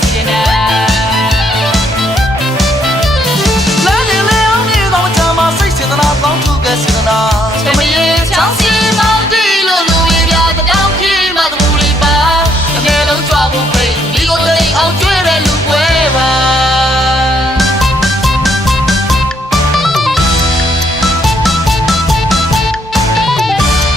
Christina.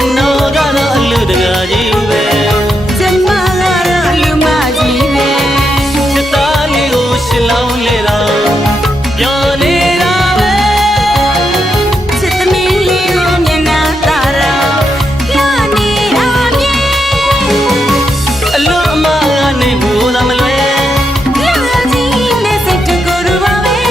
I know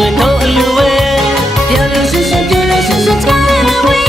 ရင်တော့အလူဝဲပြန်လို့ဆင်းဆင်းပြန်လို့ဆင်းဆင်းချမ်းမဝဲ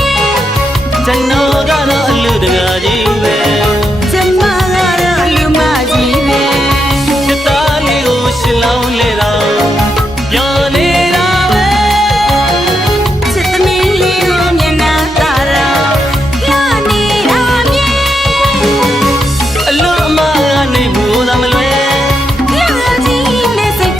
တန်တော့ကတော့အလူတကားကြီးပဲ